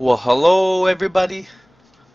Well, hello everybody.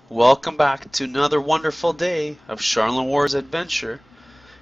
Welcome back to another wonderful day of Sharlenwar's adventure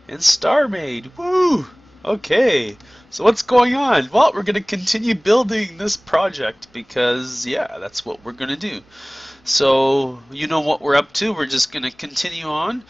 in StarMade. Woo! Okay, so what's going on? Well, we're going to continue building this project because, yeah, that's what we're going to do. So, you know what we're up to. We're just going to continue on.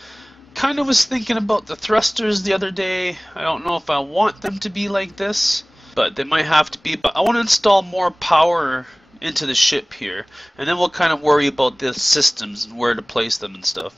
Kind of was thinking about the thrusters the other day. I don't know if I want them to be like this, but they might have to be. But I want to install more power into the ship here and then we'll kind of worry about the systems and where to place them and stuff.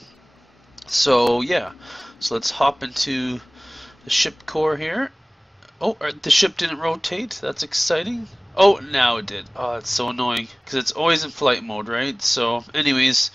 So yeah. So let's hop into the ship core here. Oh er, the ship didn't rotate. That's exciting. Oh now it did. Oh it's so annoying because it's always in flight mode right? So anyways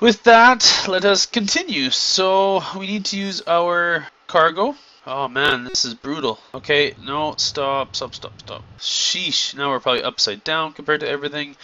with that let us continue. So we need to use our cargo Oh man, this is brutal. Okay, no, stop, stop, stop, stop. Sheesh, now we're probably upside down compared to everything.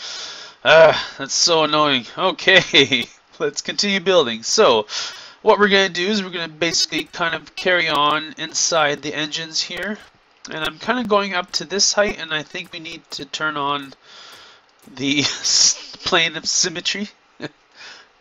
Ah, that's so annoying. Okay, let's continue building. So, what we're going to do is we're going to basically kind of carry on inside the engines here. And I'm kind of going up to this height, and I think we need to turn on the plane of symmetry.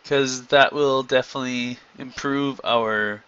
Because that will definitely improve our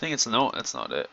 think it's no, that's not it.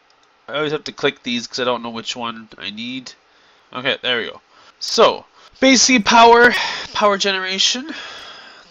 I always have to click these because I don't know which one I need. Okay, there we go. So, basic power, power generation,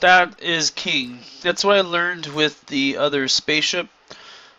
that is king. That's what I learned with the other spaceship.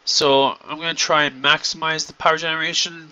So I'm going to try and maximize the power generation.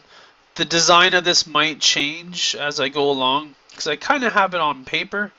The design of this might change as I go along because I kind of have it on paper,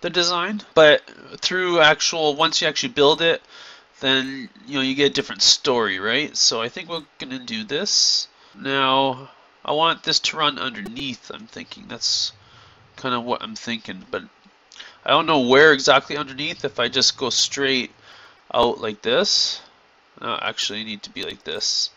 the design, but through actual, once you actually build it, then you know you get a different story, right? So I think we're gonna do this. Now I want this to run underneath. I'm thinking that's kind of what I'm thinking, but I don't know where exactly underneath. If I just go straight out like this, no, actually I need to be like this.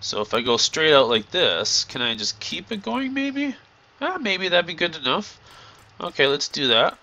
So if I go straight out like this, can I just keep it going maybe? Ah, maybe that'd be good enough. Okay, let's do that.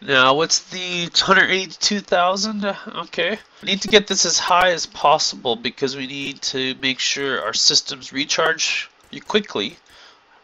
Now, what's the 182,000? Okay. We need to get this as high as possible because we need to make sure our systems recharge quickly.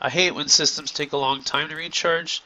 I hate when systems take a long time to recharge.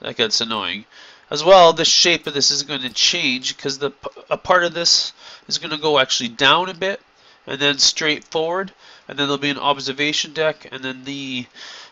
That gets annoying. As well, the shape of this is going to change because the a part of this is going to go actually down a bit and then straight forward and then there'll be an observation deck and then the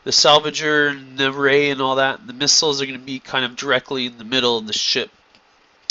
the salvager and the ray and all that the missiles are going to be kind of directly in the middle of the ship.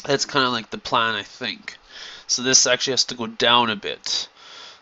That's kind of like the plan I think. So this actually has to go down a bit.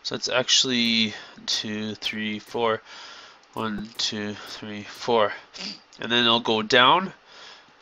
So it's actually two three four one two three four. And then it'll go down.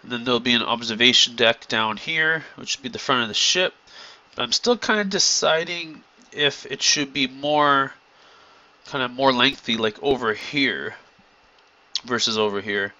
And then there'll be an observation deck down here which would be the front of the ship. But I'm still kind of deciding if it should be more kind of more lengthy like over here versus over here.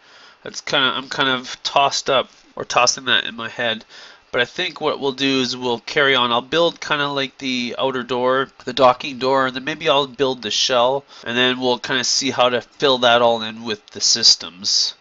That's kind of I'm kind of tossed up or tossing that in my head. But I think what we'll do is we'll carry on. I'll build kind of like the outer door, the docking door, and then maybe I'll build the shell, and then we'll kind of see how to fill that all in with the systems.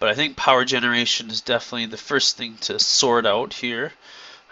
But I think power generation is definitely the first thing to sort out here.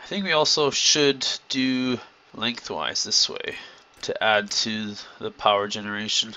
I think we also should do lengthwise this way to add to the power generation.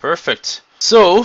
Perfect. So,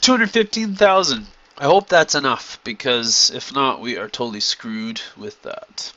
215,000. I hope that's enough because if not, we are totally screwed with that.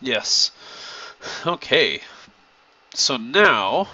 Yes. Okay. So now,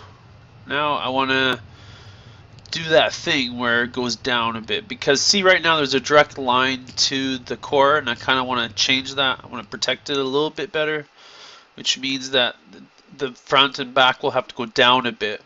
now I want to do that thing where it goes down a bit because see right now there's a direct line to the core and I kind of want to change that. I want to protect it a little bit better which means that the front and back will have to go down a bit,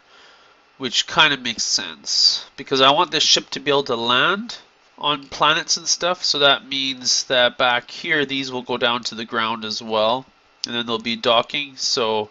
which kind of makes sense because I want this ship to be able to land on planets and stuff, so that means that back here these will go down to the ground as well, and then they'll be docking, so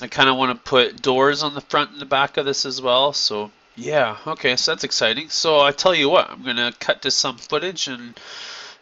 I kind of want to put doors on the front and the back of this as well, so yeah, okay, so that's exciting. So I tell you what, I'm to cut to some footage and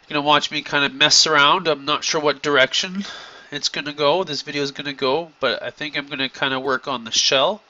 you're to watch me kind of mess around. I'm not sure what direction it's going to go. This video is going to go, but I think I'm going to kind of work on the shell.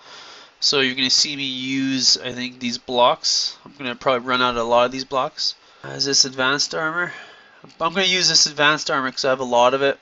So you're going to see me use, I think, these blocks. I'm going to probably run out a lot of these blocks. Is this advanced armor? I'm going to use this advanced armor because I have a lot of it,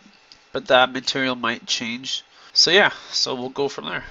but that material might change. So yeah, so we'll go from there.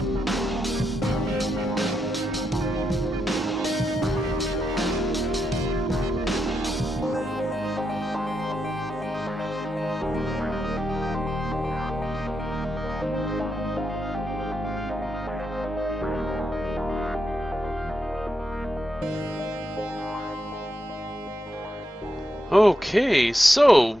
Okay, so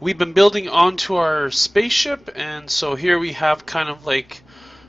we've been building onto our spaceship, and so here we have kind of like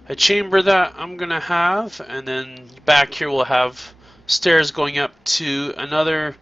a chamber that I'm gonna have, and then back here we'll have stairs going up to another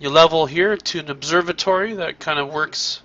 level here to an observatory that kind of works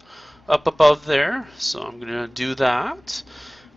up above there. So I'm gonna do that.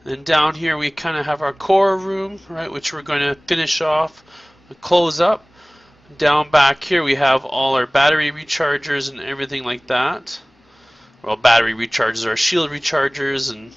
And down here we kind of have our core room, right, which we're going to finish off, close up. Down back here we have all our battery rechargers and everything like that. Well, battery rechargers are shield rechargers and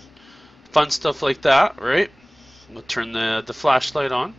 fun stuff like that, right? We'll turn the, the flashlight on.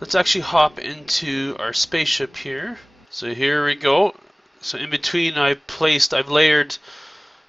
Let's actually hop into our spaceship here. So here we go. So in between I've placed, I've layered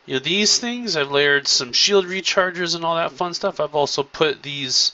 you know, these things. I've layered some shield rechargers and all that fun stuff. I've also put these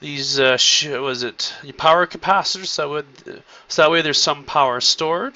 these uh, was it power capacitors so that would so that way there's some power stored.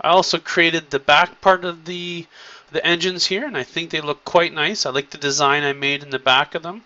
I also created the back part of the the engines here and I think they look quite nice. I like the design I made in the back of them.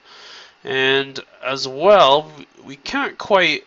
And as well, we can't quite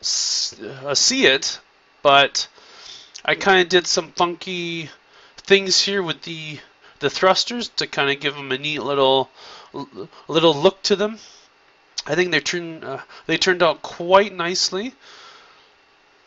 uh, see it, but I kind of did some funky things here with the the thrusters to kind of give them a neat little little look to them. I think they turned uh, they turned out quite nicely.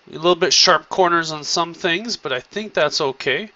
A little bit sharp corners on some things, but I think that's okay.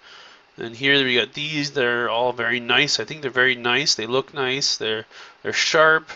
And here we got these. They're all very nice. I think they're very nice. They look nice. They're they're sharp.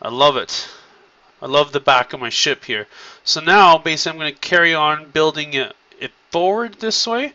I love it. I love the back of my ship here. So now, basically, I'm going to carry on building it, it forward this way.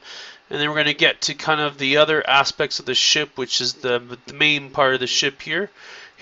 And then we're going to get to kind of the other aspects of the ship, which is the, the main part of the ship here.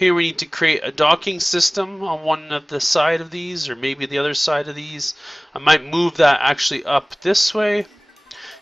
Here we need to create a docking system on one of the side of these or maybe the other side of these. I might move that actually up this way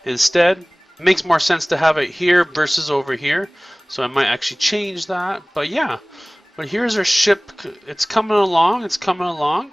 instead. It makes more sense to have it here versus over here. So I might actually change that. But yeah, but here's our ship. It's coming along. It's coming along.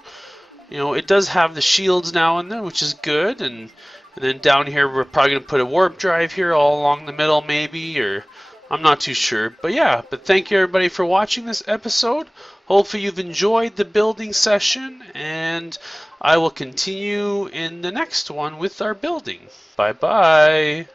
You know, it does have the shields now and then, which is good. And, and then down here, we're probably going to put a warp drive here all along the middle maybe, or I'm not too sure. But yeah, but thank you everybody for watching this episode. Hopefully you've enjoyed the building session and I will continue in the next one with our building. Bye bye.